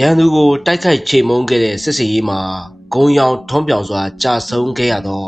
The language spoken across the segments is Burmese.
ရန်သူကိုတိုက်ခိုက်ချေမှုန်းခဲ့တဲ့စစ်စင်ရေးမှာဂုံရောင်ထွန်းပြောင်စွာကြာဆုံးခဲ့ရသော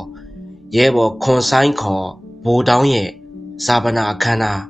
ရဲဘော်ခွန်ဆိုင်ခေါ်ဘိုးတောင်းရဲ့ဇာပနာအခမ်းအနား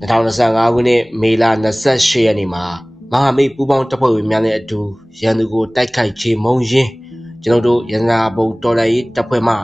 2025ခုနှစ်မေလ28ရက်နေ့မှာမဟာမိတ်ပူးပေါင်းတပ်ဖွဲ့ဝင်များနဲ့အတူရန်သူကိုတိုက်ခိုက်ချေမှုန်းရင်းကျွန်တော်တို့ရန်နာဘုံတော်လှန်ရေးတပ်ဖွဲ့မှဗ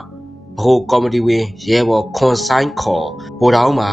ဟိုကော်မတီဝင်ရဲဘော်ခွန်ဆိုင်ခေါ်ဘိုးတောင်းမှာ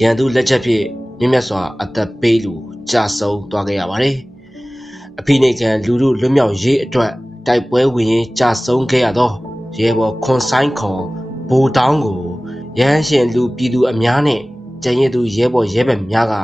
ရန်သူလက်ချက်ဖြင့်မြင့်မြတ်စွာအသက်ပေးလူကြာဆုံးသွားခဲ့ရပါတယ်။အဖိနေခံလူလူလွတ်မြောက်ရေးအတွက်တိုက်ပွဲဝင်ရင်ကြာဆုံးခဲ့ရသောရဲဘော်ခွန်ဆိုင်ခေါ်ဘိုးတောင်းကိုရဟန်းရှင်လူပြည်သူအများနဲ့ကျန်ရည်သူရဲဘော်ရဲဘက်များက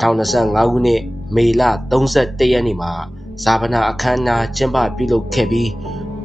2025ခုနှစ်မေလ31ရက်နေ့မှာဇာပနာအခမ်းအနားကျင်းပပြုလုပ်ခဲ့ပြီး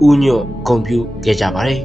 ဥညွတ်ဂုဏ်ပြုခဲ့ကြပါတယ်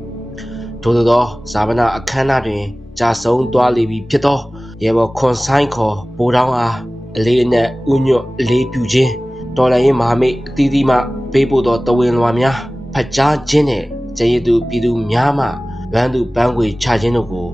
။ထို့သောဇာပနာအခမ်းအနားတွင် ကြာဆုံးသွားလိပြီဖြစ်သောရဲဘော်ခွန်ဆိုင်ခေါ်ဘိုးတောင်းအားအလေးအနက်ဥညွတ်အလေးပြုခြင်းတော်လိုင်းရင်မဟာမိတ်အသီးသီးမှပေးပို့သောတဝင်လွာများဖတ်ကြားခြင်းနဲ့ကျရည်သူပြည်သူများမှဗန်းသူပန်းခွေချခြင်းတို့ကို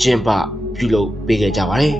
ကျင့်ပပြုလုပ်ပေးခဲ့ကြပါတယ်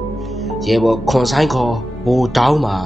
။ရဲဘော်ခွန်ဆိုင်ခေါ်ဘိုးတောင်းမှာ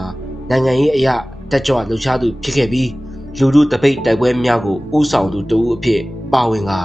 နိုင်ငံရေးအရာတက်ကြွလှုပ်ရှားသူဖြစ်ခဲ့ပြီးလူလူတပိတ်တိုက်ပွဲများကိုဥဆောင်သူတဦးအဖြစ်ပါဝင်ကာ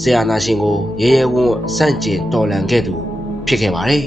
ဆရာနာရှင်ကိုရဲရဲဝံ့ဝံ့စန့်ကျင်တော်လှန်ခဲ့သူဖြစ်ခဲ့ပါတယ်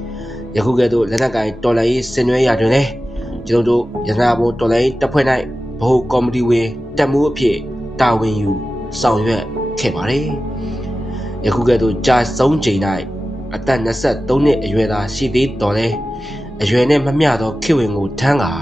။ယခုကဲ့သို့လက်နက်ကင်တော်လှန်ရေးဆင်နွှဲရာတွင်လည်းကျွန်တော်တို့ရတနာဘုံတော်လှန်ရေးတပ်ဖွဲ့၌ဗဟိုကော်မတီဝင်တပ်မှုအဖြစ်တာဝန်ယူဆောင်ရွက်ခဲ့ပါတယ်။ယခုကဲ့သို့ကြာဆုံးချိန်၌အသက်23နှစ်အရွယ်သားရှိသေးတော်လဲအရွယ်နဲ့မမျှသောခေဝင်ကိုထမ်းကာ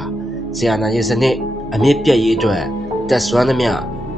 ဆရာနာရဲ့စနစ်အမြင့်ပြည့်ရေးအတွက်တက်ဆွမ်းသမျှ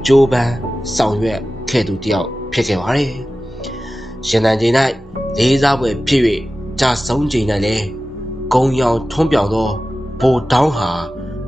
ကြိုးပမ်းဆောင်ရွက်ခဲ့သူတယောက် ဖြစ်ခဲ့ပါတယ်။ရှင်တန်ချိန်၌လေးစားပွဲဖြစ်၍ကြာဆုံးချိန်၌လည်းဂုံရောင်ထွန်းပြောင်သောဘိုတောင်းဟာ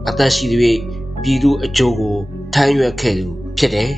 အသက်ရှိသူ၍ပြည်သူအကျိုးကိုထမ်းရွက်ခဲ့သူဖြစ်တယ်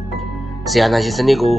။ဆရာနာရှင်စနစ်ကို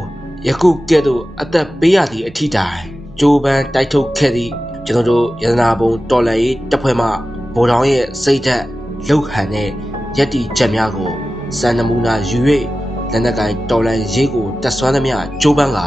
ယခုကဲ့သို့အသက်ပေးရသည့်အထီးတိုင်ကြိုးပမ်းတိုက်ထုတ်ခဲ့သည့်ကျွန်တော်တို့ရတနာဘုံတော်လှန်ရေးတပ်ဖွဲ့မှဗိုလ်တောင်းရဲ့စိတ်ဓာတ်လှုပ်ဟန်တဲ့ယက်တီချက်များကိုစံနမူနာယူ၍ လက်နက်ကင်တော်လန်ရေးကိုတက်ဆွမ်းသမျှကြိုးပမ်းက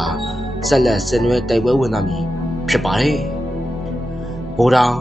ဆက်လက်ဆင်နွှဲတိုက်ပွဲဝင်သားမည်ဖြစ်ပါတယ်။ဘိုးတောင်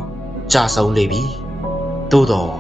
ကြာဆုံးနေပြီ။သို့တော့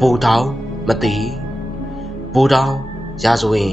ဘိုးတောင်မသိဘိုးတောင်ရာဇဝင်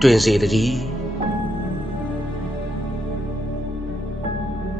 တွင်စေတည်း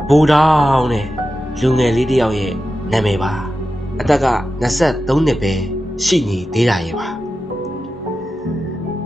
ဘိုးတောင်နဲ့လူငယ်လေးတစ်ယောက်ရဲ့နာမည်ပါအသက်က23နှစ်ပဲရှိနေသေးတာရဲ့ပါ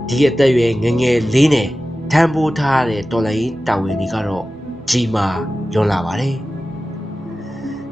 ဒီအသက်အရွယ်ငယ်ငယ်လေးနဲ့ထမ်းပိုးထားတဲ့တော်လိုင်းတာဝန်တွေကတော့ကြီးမားလွန်လာပါတယ်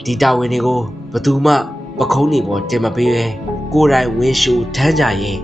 ဒီတာဝန်တွေကိုဘသူမှပခုံးနေပေါ်တင်မပေးပဲကိုယ်တိုင်ဝင်းရှူထမ်းကြရင်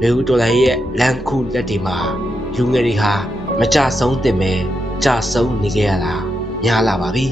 လူတော်လိုင်းရဲ့လန်ခုလက်တွေမှာလူငယ်တွေဟာမကြဆုံးတင်မဲ့ကြဆုံးနေကြရတာများလာပါပြီ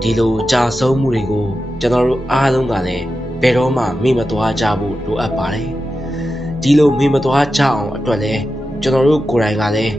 ဒီလိုကြာဆုံးမှုတွေကိုကျွန်တော်တို့အားလုံးကလည်းဘယ်တော့မှမိမသွားကြဖို့လိုအပ်ပါတယ် ဒီလိုမိမသွားကြအောင်အတွက်လဲကျွန်တော်တို့ကိုယ်တိုင်ကလည်း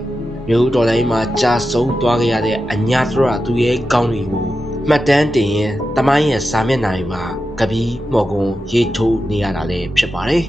မြို့တော်လိုင်းမှာကြာဆုံးသွားကြရတဲ့အညာတရသူရဲ့ကောင်းတွေကိုမှတ်တမ်းတင်ရင်တမိုင်းရဲ့စာမျက်နှာတွေမှာကပီးမော်ကွန်ရေးထိုးနေရတာလည်းဖြစ်ပါတယ်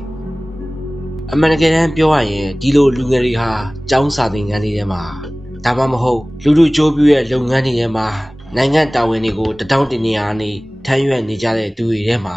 အမှန်တကယ်တမ်းပြောရရင်ဒီလိုလူငယ်တွေဟာចောင်းစာသင်ခန်းတွေထဲမှာဒါမှမဟုတ်လူလူကြိုးပြရဲ့လုပ်ငန်းတွေထဲမှာနိုင်ငံတာဝန်တွေကိုတထောင်တင်နေရနေထမ်းရွက်နေကြတဲ့သူတွေထဲမှာ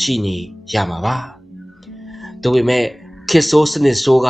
ရှိနေရမှာပါ။ဒါပေမဲ့ ခစ်ဆိုးစနစ်ဆိုးက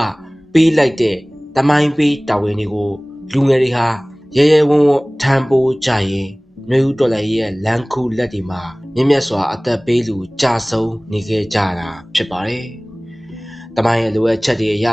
ပေးလိုက်တဲ့တမိုင်းပေးတာဝန်တွေကိုလူငယ်တွေဟာရဲရဲဝံ့ဝံ့ထမ်းပိုးကြရင်မျိုးဦးတော်လည်းရဲ့လမ်းခုလက်ဒီမှာမြင့်မြတ်စွာအသက်ပေးလူကြာဆုံးနေခဲ့ကြတာဖြစ်ပါတယ်။တမိုင်းရဲ့လိုအပ်ချက်တွေအရ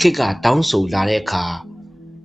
ခစ်ကတောင်းဆိုလာတဲ့အခါ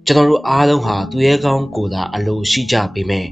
ကျွန်တော်တို့အားလုံးဟာသူရဲကောင်းကိုသာအလိုရှိကြပေမဲ့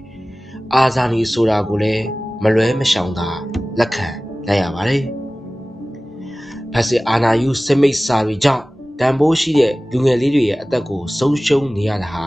အာဇာနည်ဆိုတာကိုလည်းမလွဲမရှောင်သာလက်ခံလိုက်ရပါတယ်။ ဖက်စစ်အာနာယူစစ်မိတ်စာတွေကြောင့်တန်ဖိုးရှိတဲ့လူငယ်လေးတွေရဲ့အသက်ကိုဆုံးရှုံးနေရတာဟာ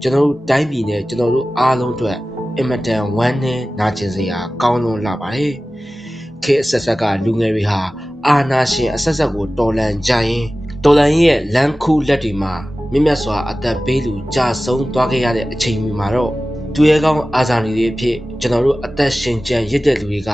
ကျွန်တော်တို့တိုင်းပြည်နဲ့ကျွန်တော်တို့အားလုံးအတွက်အင်မတန်ဝမ်းနည်းနာကျင်စရာကောင်းလွန်လာပါတယ်။ခေတ်အဆက်ဆက်ကလူငယ်တွေဟာအာနာရှင်အဆက်ဆက်ကိုတော်လန်ကြရင်တော်လန်ရဲ့လမ်းခုလက်တွေမှာမြင့်မြတ်စွာအသက်ပေးလူကြာဆုံးသွားခဲ့ရတဲ့အချိန်မှာတော့သူရဲကောင်းအာဇာနည်တွေအဖြစ်ကျွန်တော်တို့အသက်ရှင်ကြံရစ်တဲ့လူတွေက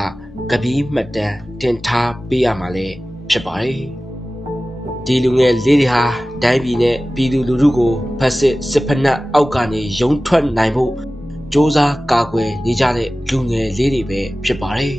ကပီးမှတ်တမ်းတင်ထားပေးရမှာလဲ ဖြစ်ပါတယ်ဒီလူငယ်လေးတွေဟာတိုင်းပြည်နဲ့ပြည်သူလူထုကိုဖက်စစ်စစ်ဖက်နှက်အောက်ကနေရုံထွက်နိုင်ဖို့စ조사ကာကွယ်နေကြတဲ့လူငယ်လေးတွေပဲဖြစ်ပါတယ်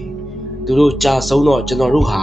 သူတို့ကြာဆုံးတော့ကျွန်တော်တို့ဟာ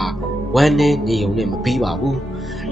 ဝမ်းနဲ့နေုံနဲ့မပြီးပါဘူး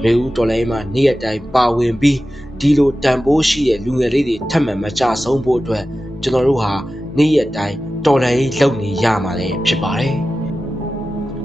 ရေဦးတော်လိုင်းမှာနေ့ရက်တိုင်းပါဝင်ပြီးဒီလိုတန်ဖိုးရှိတဲ့လူငယ်လေးတွေထပ်မံမကြဆုံးဖို့အတွက်ကျွန်တော်တို့ဟာနေ့ရက်တိုင်းတော်လိုင်းလုပ်နေရမှာလည်းဖြစ်ပါတယ်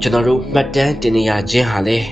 ကျွန်တော်တို့မှတ်တမ်းတင်နေရခြင်းဟာလည်း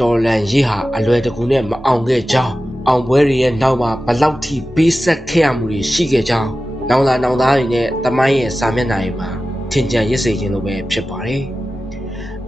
တော်လန်ရေးဟာအလွယ်တကူနဲ့မအောင်ခဲ့ကြောင်းအောင်ပွဲတွေရဲ့နောက်မှာဘလောက်ထိပေးဆက်ခဲ့ရမှုတွေရှိခဲ့ကြောင်းနောင်လာနောင်သားတွေနဲ့တမိုင်းရဲ့စာမျက်နှာတွေမှာထင်ကြံရစ်စေခြင်းလိုပဲဖြစ်ပါတယ်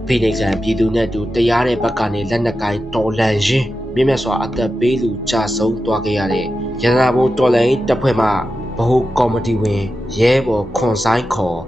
ဖိနိကံပြည်သူနဲ့အတူတရားတဲ့ဘက်ကနေလက်နက်ကိုင်းတော်လန်ရင်မြင့်မြတ်စွာအသက်ပေးလူကြဆုံးသွားခဲ့ရတဲ့ရတနာဘုံတော်လန်ရေးတပ်ဖွဲ့မှဗဟိုကော်မတီဝင်ရဲဘော်ခွန်ဆိုင်ခေါ်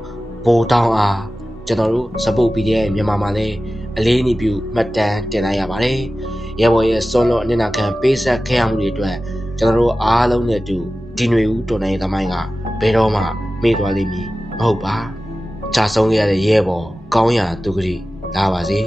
ဘိုးတောင်းအား ကျွန်တော်တို့ support PDF မြန်မာမှာလည်းအလေးအနက်ပြုမှတ်တမ်းတင်လိုက်ရပါတယ်။ရဲဘော်ရဲ့စွန်လွန်အနစ်နာခံပေးဆက်ခဲ့ရမှုတွေအတွက်ကျွန်တော်တို့အားလုံးနဲ့အတူဒီຫນွေဦးတော်နိုင်သမိုင်းကဘယ်တော့မှမေ့သွားလိမ့်မည်မဟုတ်ပါ။ကြာဆုံးခဲ့ရတဲ့ရဲဘော်ကောင်းရာသူကလေးလာပါစေ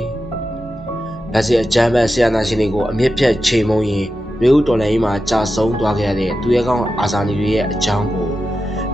။ဒါစီအကြမ်းဖက်ဆရာနာရှင်တွေကိုအမြင့်ဖြတ်ချိန်မုံရင်မျိုးတော်လည်းမှာကြာဆုံးသွားခဲ့ရတဲ့သူရဲကောင်းအာဇာနည်တွေရဲ့အကြောင်းကို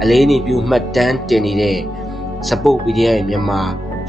အလေးအနက်ပြုမှတ်တမ်းတင်နေတဲ့ support PDF ရဲ့မြန်မာ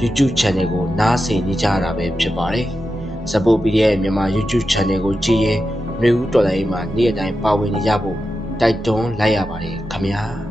YouTube channel ကိုနားဆင်နေကြတာပဲဖြစ်ပါတယ်။ support PDF ရဲ့မြန်မာ YouTube channel ကိုကြည့်ရင်မျိုးဦးတော်လိုင်းမှာနေ့ရက်တိုင်းပါဝင်နေကြဖို့တိုက်တွန်းလိုက်ရပါတယ်ခင်ဗျာ။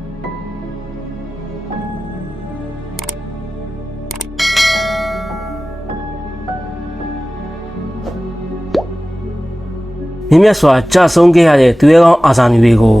မြင့်မြတ်စွာကြဆုံးခဲ့ရတဲ့သူရဲကောင်းအာဇာနည်တွေကို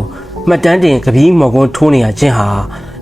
မှတ်တမ်းတင်ကပီးမော်ကွန်းထိုးနေရခြင်းဟာ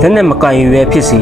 လက်နက်မကင်တွေပဲဖြစ်စီ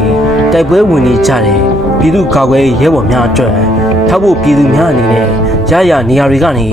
တိုက်ပွဲဝင်နေကြတယ်ပြည်သူကာကွယ်ရေးရဲဘော်များအတွက်ထောက်ဖို့ပြည်သူများအနေနဲ့ရရနေရာတွေကနေ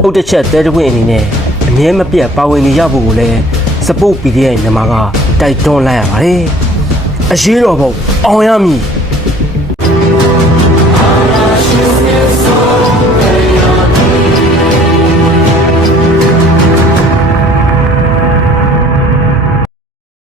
အုတ်တစ်ချက်တဲတပွင့်အနေနဲ့အမြဲမပြတ်ပါဝင်နေကြဖို့ကိုလည်း support PDF မြန်မာကတိုက်တွန်းလိုက်ရပါတယ်အရေးတော်ပုံအောင်ရမည်